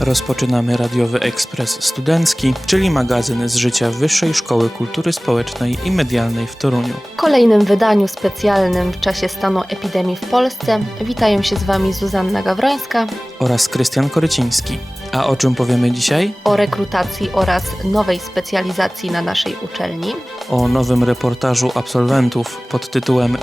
Rozpoczynamy radiowy ekspres studencki, czyli magazyn z życia Wyższej Szkoły Kultury Społecznej i Medialnej w Toruniu. W kolejnym wydaniu specjalnym w czasie stanu epidemii w Polsce witają się z Wami Zuzanna Gawrońska Oraz Krystian Koryciński. A o czym powiemy dzisiaj? o rekrutacji oraz nowej specjalizacji na naszej uczelni. O nowym reportażu absolwentów pod tytułem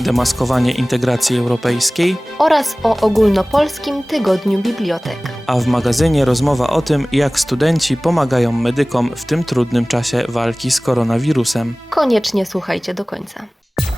Demaskowanie integracji europejskiej, oraz o ogólnopolskim tygodniu bibliotek. a w magazynie rozmowa o tym, jak studenci pomagają medykom w tym trudnym czasie walki z koronawirusem. Koniecznie słuchajcie do końca.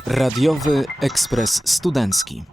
Radiowy Ekspres Studencki.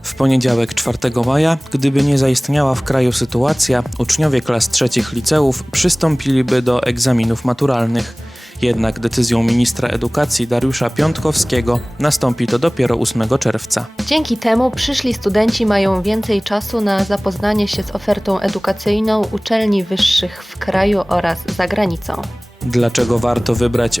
W poniedziałek 4 maja, gdyby nie zaistniała w kraju sytuacja, uczniowie klas trzecich liceów przystąpiliby do egzaminów maturalnych. Jednak decyzją ministra edukacji Dariusza Piątkowskiego nastąpi to dopiero 8 czerwca. Dzięki temu przyszli studenci mają więcej czasu na zapoznanie się z ofertą edukacyjną uczelni wyższych w kraju oraz za granicą. Dlaczego warto wybrać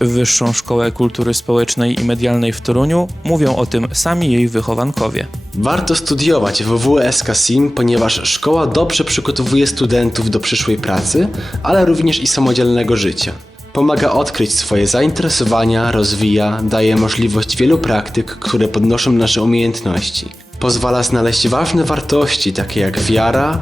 Wyższą Szkołę Kultury Społecznej i Medialnej w Toruniu? Mówią o tym sami jej wychowankowie. Warto studiować w WSK SIM, ponieważ szkoła dobrze przygotowuje studentów do przyszłej pracy, ale również i samodzielnego życia. Pomaga odkryć swoje zainteresowania, rozwija, daje możliwość wielu praktyk, które podnoszą nasze umiejętności. Pozwala znaleźć ważne wartości, takie jak wiara,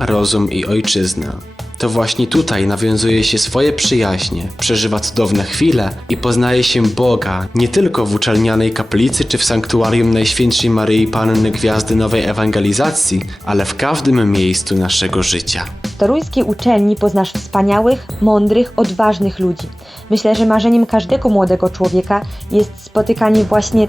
rozum i ojczyzna. To właśnie tutaj nawiązuje się swoje przyjaźnie, przeżywa cudowne chwile i poznaje się Boga nie tylko w uczelnianej kaplicy czy w sanktuarium Najświętszej Maryi Panny Gwiazdy Nowej Ewangelizacji, ale w każdym miejscu naszego życia. W toruńskiej uczelni poznasz wspaniałych, mądrych, odważnych ludzi. Myślę, że marzeniem każdego młodego człowieka jest spotykanie właśnie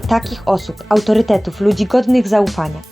takich osób, autorytetów, ludzi godnych zaufania.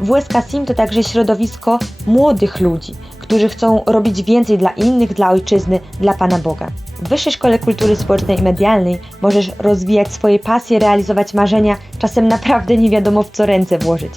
WSK SIM to także środowisko młodych ludzi, którzy chcą robić więcej dla innych, dla ojczyzny, dla Pana Boga. W Wyższej Szkole Kultury Społecznej i Medialnej możesz rozwijać swoje pasje, realizować marzenia, czasem naprawdę nie wiadomo w co ręce włożyć.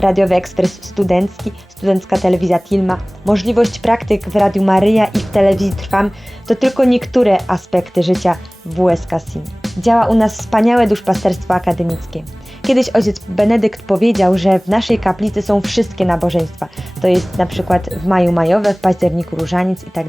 Radiowy Ekspres Studencki, Studencka Telewizja Tilma, możliwość praktyk w Radiu Maryja i w Telewizji Trwam to tylko niektóre aspekty życia w WSK SIM. Działa u nas wspaniałe duszpasterstwo akademickie. Kiedyś ojciec Benedykt powiedział, że w naszej kaplicy są wszystkie nabożeństwa. To jest na przykład w maju majowe, w październiku różaniec i tak.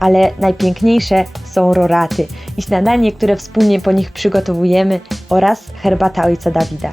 Ale najpiękniejsze są roraty i śniadanie, które wspólnie po nich przygotowujemy oraz herbata ojca Dawida.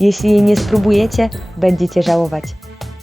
Jeśli jej nie spróbujecie, będziecie żałować.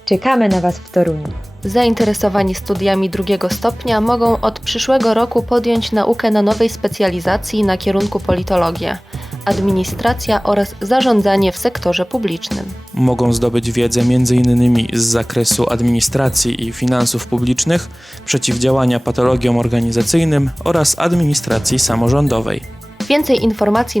Czekamy na Was w Toruniu. Zainteresowani studiami drugiego stopnia mogą od przyszłego roku podjąć naukę na nowej specjalizacji na kierunku politologia, administracja oraz zarządzanie w sektorze publicznym. Mogą zdobyć wiedzę m.in. z zakresu administracji i finansów publicznych, przeciwdziałania patologiom organizacyjnym oraz administracji samorządowej. Więcej informacji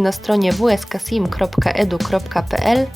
na stronie wsksim.edu.pl,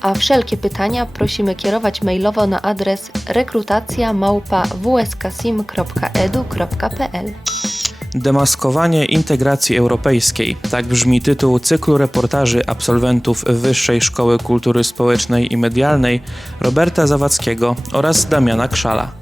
a wszelkie pytania prosimy kierować mailowo na adres rekrutacja@wsksim.edu.pl. Demaskowanie integracji europejskiej. Tak brzmi tytuł cyklu reportaży absolwentów Wyższej Szkoły Kultury Społecznej i Medialnej Roberta Zawadzkiego oraz Damiana Krzala.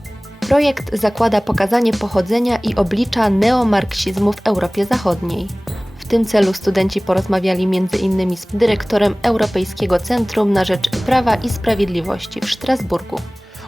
Projekt zakłada pokazanie pochodzenia i oblicza neomarksizmu w Europie Zachodniej. W tym celu studenci porozmawiali m.in. z dyrektorem Europejskiego Centrum na Rzecz Prawa i Sprawiedliwości w Strasburgu.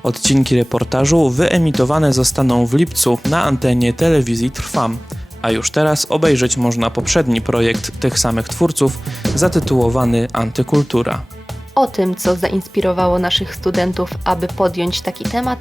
Odcinki reportażu wyemitowane zostaną w lipcu na antenie telewizji Trwam, a już teraz obejrzeć można poprzedni projekt tych samych twórców zatytułowany Antykultura. O tym, co zainspirowało naszych studentów, aby podjąć taki temat,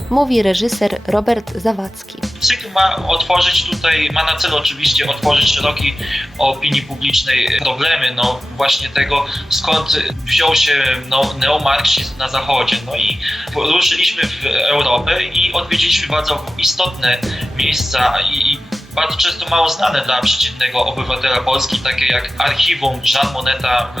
mówi reżyser Robert Zawadzki. Cykl ma otworzyć tutaj, ma na celu oczywiście otworzyć szerokiej opinii publicznej problemy, no właśnie tego skąd wziął się no, neomarksizm na zachodzie. No i ruszyliśmy w Europę i odwiedziliśmy bardzo istotne miejsca i, i bardzo często mało znane dla przeciętnego obywatela Polski, takie jak archiwum Jean Moneta w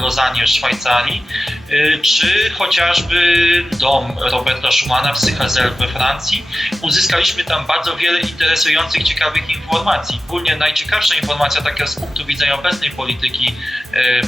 Lozanie w Szwajcarii, y, czy chociażby dom Roberta Schumana w Sychazel we Francji. Uzyskaliśmy tam bardzo wiele interesujących, ciekawych informacji. Ogólnie najciekawsza informacja taka z punktu widzenia obecnej polityki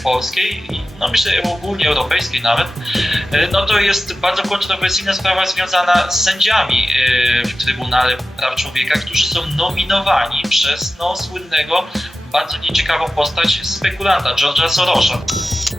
polskiej, i no myślę ogólnie europejskiej nawet, y, no to jest bardzo kontrowersyjna sprawa związana z sędziami w Trybunale Praw Człowieka, którzy są nominowani przez no, słynnego, bardzo nieciekawą postać spekulanta, George'a Sorosza.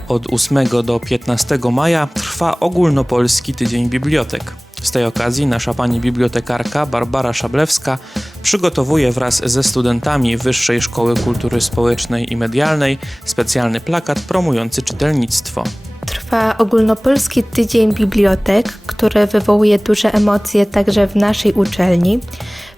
Od 8 do 15 maja trwa ogólnopolski Tydzień Bibliotek. Z tej okazji nasza pani bibliotekarka Barbara Szablewska przygotowuje wraz ze studentami Wyższej Szkoły Kultury Społecznej i Medialnej specjalny plakat promujący czytelnictwo. Trwa ogólnopolski tydzień bibliotek, który wywołuje duże emocje także w naszej uczelni.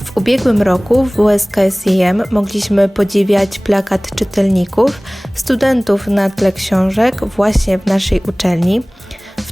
W ubiegłym roku w USKSIM mogliśmy podziwiać plakat czytelników, studentów na tle książek właśnie w naszej uczelni.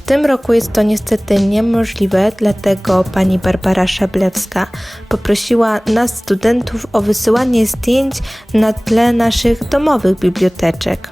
Tym roku jest to niestety niemożliwe, dlatego pani Barbara Szablewska poprosiła nas, studentów, o wysyłanie zdjęć na tle naszych domowych biblioteczek.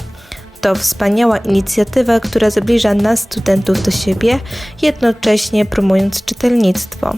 To wspaniała inicjatywa, która zbliża nas, studentów, do siebie, jednocześnie promując czytelnictwo.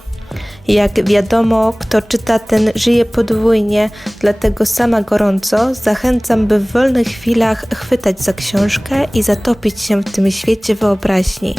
Jak wiadomo, kto czyta, ten żyje podwójnie, dlatego sama gorąco zachęcam, by w wolnych chwilach chwytać za książkę i zatopić się w tym świecie wyobraźni.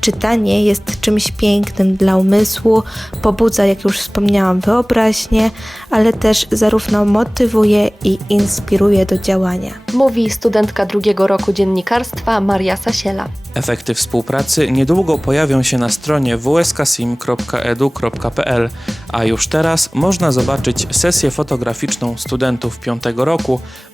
Czytanie jest czymś pięknym dla umysłu, pobudza, jak już wspomniałam, wyobraźnię, ale też zarówno motywuje i inspiruje do działania. Mówi studentka drugiego roku dziennikarstwa Maria Sasiela. Efekty współpracy niedługo pojawią się na stronie wskasim.edu.pl, a już teraz można zobaczyć sesję fotograficzną studentów piątego roku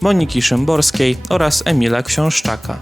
Moniki Szymborskiej oraz Emila Książczaka.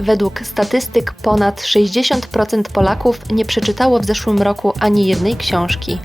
Według statystyk ponad 60% Polaków nie przeczytało w zeszłym roku ani jednej książki.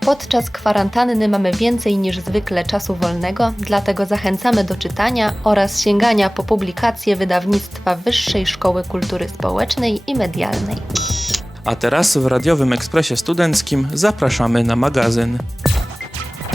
Podczas kwarantanny mamy więcej niż zwykle czasu wolnego, dlatego zachęcamy do czytania oraz sięgania po publikacje wydawnictwa Wyższej Szkoły Kultury Społecznej i Medialnej. A teraz w radiowym ekspresie studenckim zapraszamy na magazyn.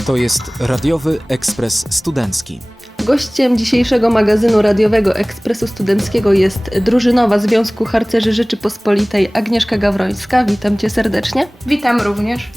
To jest radiowy ekspres studencki. Gościem dzisiejszego magazynu radiowego Ekspresu Studenckiego jest drużynowa Związku Harcerzy Rzeczypospolitej Agnieszka Gawrońska. Witam Cię serdecznie. Witam również.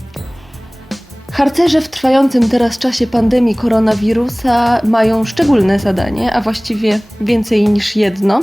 Harcerze w trwającym teraz czasie pandemii koronawirusa mają szczególne zadanie, a właściwie więcej niż jedno.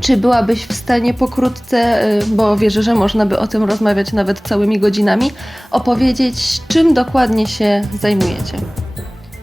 Czy byłabyś w stanie pokrótce, y, bo wierzę, że można by o tym rozmawiać nawet całymi godzinami, opowiedzieć, czym dokładnie się zajmujecie?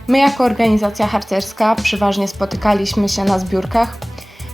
My jako organizacja harcerska przeważnie spotykaliśmy się na zbiórkach.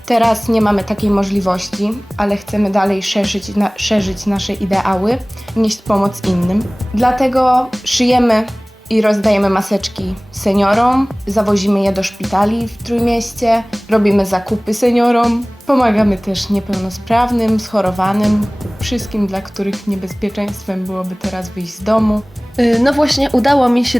Teraz nie mamy takiej możliwości, ale chcemy dalej szerzyć, na, szerzyć nasze ideały, nieść pomoc innym. Dlatego szyjemy i rozdajemy maseczki seniorom, zawozimy je do szpitali w Trójmieście, robimy zakupy seniorom, pomagamy też niepełnosprawnym, schorowanym, wszystkim, dla których niebezpieczeństwem byłoby teraz wyjść z domu. Y, No właśnie, udało mi się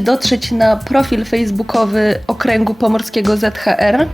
dotrzeć na profil facebookowy Okręgu Pomorskiego ZHR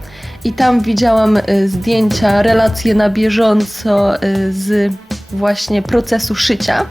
i tam widziałam y, zdjęcia, relacje na bieżąco y, z właśnie procesu szycia.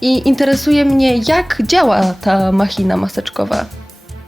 I interesuje mnie, jak działa ta machina maseczkowa.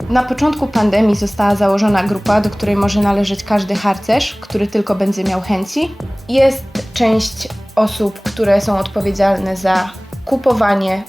Na początku pandemii została założona grupa, do której może należeć każdy harcerz, który tylko będzie miał chęci. Jest część osób, które są odpowiedzialne za kupowanie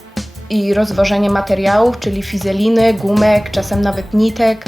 i rozwożenie materiałów, czyli fizeliny, gumek, czasem nawet nitek.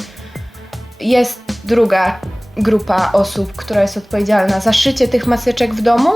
Jest druga grupa osób, która jest odpowiedzialna za szycie tych maseczek w domu.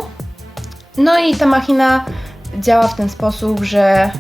No i ta machina działa w ten sposób, że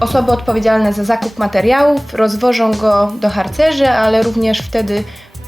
osoby odpowiedzialne za zakup materiałów rozwożą go do harcerzy, ale również wtedy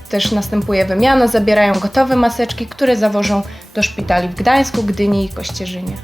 też następuje wymiana, zabierają gotowe maseczki, które zawożą do szpitali w Gdańsku, Gdyni i Kościerzynie.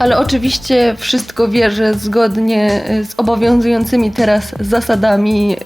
Ale oczywiście wszystko wierzę zgodnie y, z obowiązującymi teraz zasadami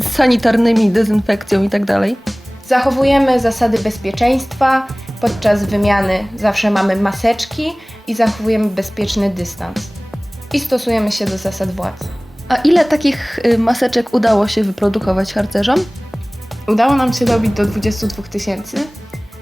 y, sanitarnymi, dezynfekcją tak itd. Zachowujemy zasady bezpieczeństwa. Podczas wymiany zawsze mamy maseczki i zachowujemy bezpieczny dystans. I stosujemy się do zasad władzy. A ile takich y, maseczek udało się wyprodukować harcerzom? Udało nam się dobić do 22 tysięcy.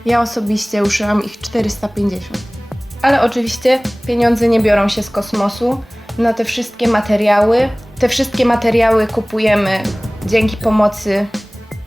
Ja osobiście uszyłam ich 450. Ale oczywiście pieniądze nie biorą się z kosmosu. Na te wszystkie materiały, te wszystkie materiały kupujemy dzięki pomocy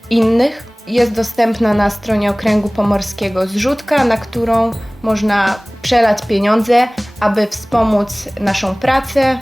innych. Jest dostępna na stronie Okręgu Pomorskiego zrzutka, na którą można przelać pieniądze, aby wspomóc naszą pracę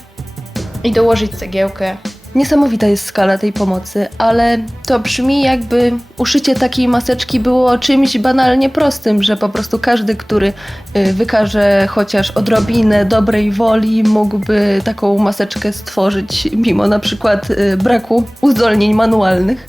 i dołożyć cegiełkę Niesamowita jest skala tej pomocy, ale to brzmi jakby uszycie takiej maseczki było czymś banalnie prostym, że po prostu każdy, który y, wykaże chociaż odrobinę dobrej woli, mógłby taką maseczkę stworzyć, mimo na przykład y, braku uzdolnień manualnych.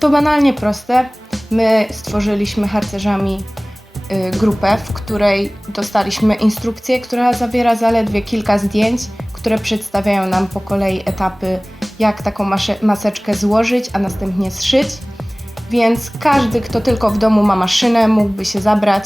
To banalnie proste. My stworzyliśmy harcerzami y, grupę, w której dostaliśmy instrukcję, która zawiera zaledwie kilka zdjęć, które przedstawiają nam po kolei etapy, jak taką maseczkę złożyć, a następnie zszyć. Więc każdy, kto tylko w domu ma maszynę, mógłby się zabrać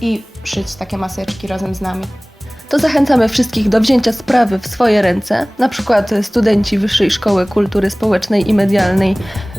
i szyć takie maseczki razem z nami. To zachęcamy wszystkich do wzięcia sprawy w swoje ręce. Na przykład studenci Wyższej Szkoły Kultury Społecznej i Medialnej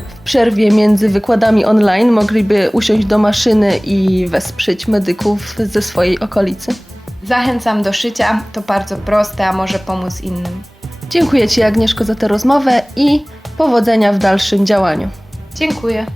w przerwie między wykładami online mogliby usiąść do maszyny i wesprzeć medyków ze swojej okolicy. Zachęcam do szycia, to bardzo proste, a może pomóc innym. Dziękuję Ci Agnieszko za tę rozmowę i powodzenia w dalszym działaniu. Dziękuję.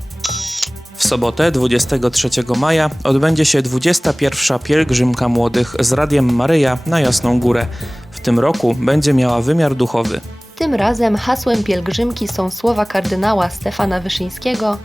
W sobotę 23 maja odbędzie się 21. pielgrzymka młodych z Radiem Maryja na Jasną Górę. W tym roku będzie miała wymiar duchowy. Tym razem hasłem pielgrzymki są słowa kardynała Stefana Wyszyńskiego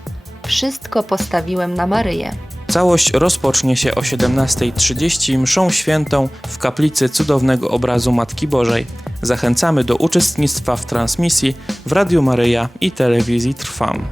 Wszystko postawiłem na Maryję. Całość rozpocznie się o 17.30 mszą świętą w kaplicy cudownego obrazu Matki Bożej. Zachęcamy do uczestnictwa w transmisji w Radiu Maryja i telewizji Trwam.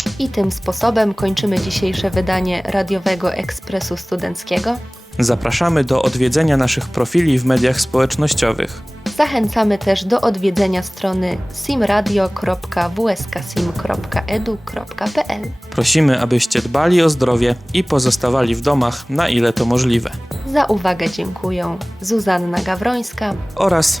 I tym sposobem kończymy dzisiejsze wydanie radiowego ekspresu studenckiego. Zapraszamy do odwiedzenia naszych profili w mediach społecznościowych. Zachęcamy też do odwiedzenia strony simradio.wsksim.edu.pl. Prosimy, abyście dbali o zdrowie i pozostawali w domach na ile to możliwe. Za uwagę dziękuję Zuzanna Gawrońska. Oraz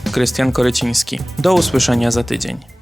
Krystian Koryciński. Do usłyszenia za tydzień.